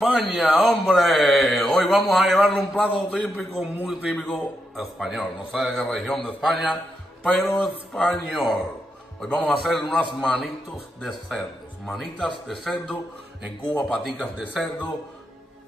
España, hombre. Hoy vamos a llevarle un plato típico, muy típico español. No sé de qué región de España, pero español. Hoy vamos a hacer unas manitos de cerdo. Manitas de cerdo, en Cuba paticas de cerdo,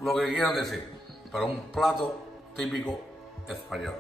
lo que quieran decir. Pero un plato típico español.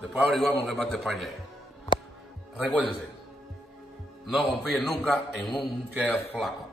Después averiguamos qué parte de España es. Recuérdense, no confíen nunca en un chef flaco.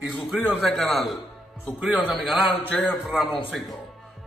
Y suscríbanse al canal Suscríbanse a mi canal Chef Ramoncito.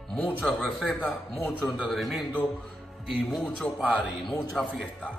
Muchas recetas, mucho entretenimiento y mucho party, mucha fiesta.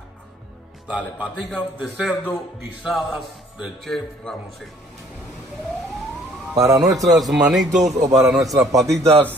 Dale, paticas de cerdo guisadas del Chef Ramoncito. Para nuestras manitos o para nuestras patitas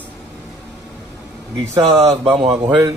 guisadas vamos a coger,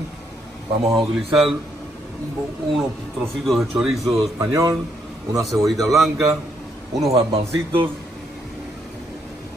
vamos a utilizar unos trocitos de chorizo español, una cebollita blanca, unos garbancitos,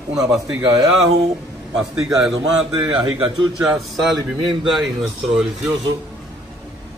una pastica de ajo, pastica de tomate, ají cachucha, sal y pimienta y nuestro delicioso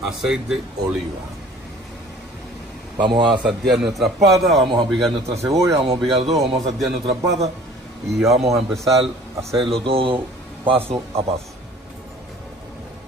aceite oliva. Vamos a saltear nuestras patas, vamos a picar nuestra cebolla, vamos a picar todo, vamos a saltear nuestras patas y vamos a empezar a hacerlo todo paso a paso.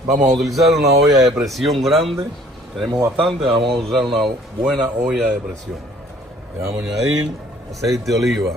Vamos a utilizar una olla de presión grande, tenemos bastante, vamos a usar una buena olla de presión. Le vamos a añadir aceite oliva,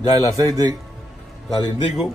ya el aceite calientico.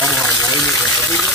Vamos a añadirle con ratito.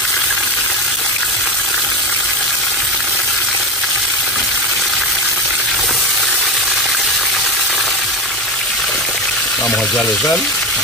Vamos a echarle sal,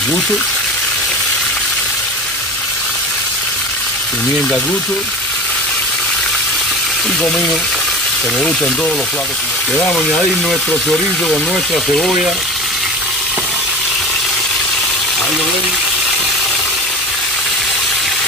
gusto. Pimienta a gusto. Un comino que me gusta en todos los platos. Le vamos a añadir nuestro chorizo con nuestra cebolla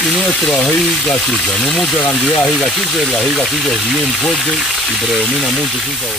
y nuestro ají gachucha, no mucha cantidad de ají gachucha, el ají gachucha es bien fuerte y predomina mucho su sabor.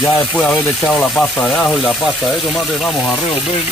Ya después de haber echado la pasta de ajo y la pasta de tomate, vamos a revolver.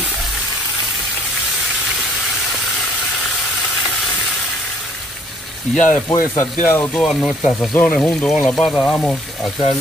Y ya después de salteado todas nuestras sazones junto con la pasta, vamos a echar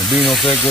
el vino seco.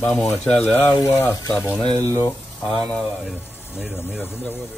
Vamos a echarle agua hasta ponerlo a nada. Mira, mira, siempre voy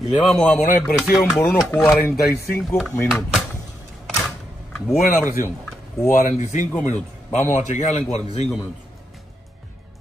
Y le vamos a poner presión por unos 45 minutos. Buena presión. 45 minutos. Vamos a chequearla en 45 minutos.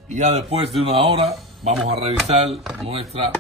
Y ya después de una hora vamos a revisar nuestra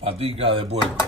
patica de puerco.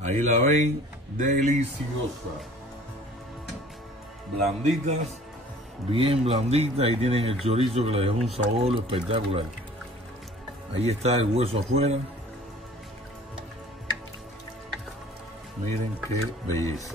Ahí la ven, deliciosa. Blanditas, bien blanditas. Ahí tienen el chorizo que le dejó un sabor espectacular. Ahí está el hueso afuera. Miren qué belleza.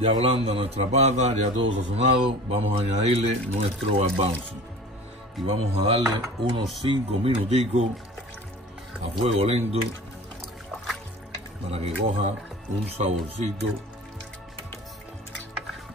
Ya blanda nuestra pata, ya todo sazonado, vamos a añadirle nuestro garbanzo y vamos a darle unos 5 minuticos a fuego lento para que coja un saborcito.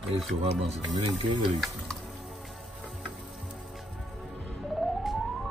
Esos garbanzos miren qué delicia.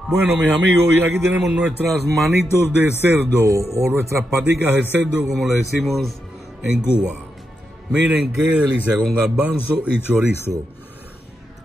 Bueno mis amigos y aquí tenemos nuestras manitos de cerdo o nuestras paticas de cerdo como le decimos en Cuba. Miren qué delicia con garbanzo y chorizo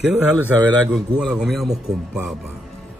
Quiero dejarles saber algo, en Cuba la comíamos con papa.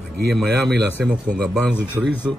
Aquí en Miami la hacemos con garbanzo y chorizo.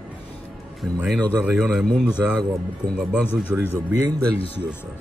Me imagino otras regiones del mundo se haga con garbanzo y chorizo. Bien deliciosas.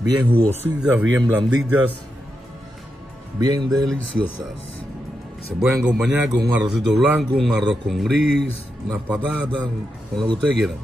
Bien jugositas, bien blanditas. Bien deliciosas. Se pueden acompañar con un arrocito blanco, un arroz con gris, unas patatas, con lo que ustedes quieran.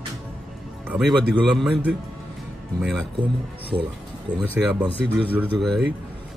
A mí particularmente me las como sola. Con ese garbancito y ese chorizo que hay ahí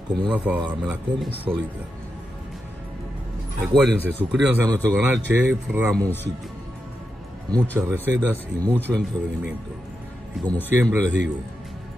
como una fabada, me las como solita. Recuérdense, suscríbanse a nuestro canal Chef Ramoncito. Muchas recetas y mucho entretenimiento. Y como siempre les digo,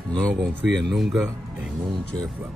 no confíen nunca en un chef Ramón.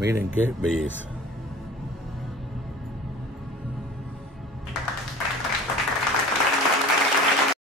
Miren qué belleza.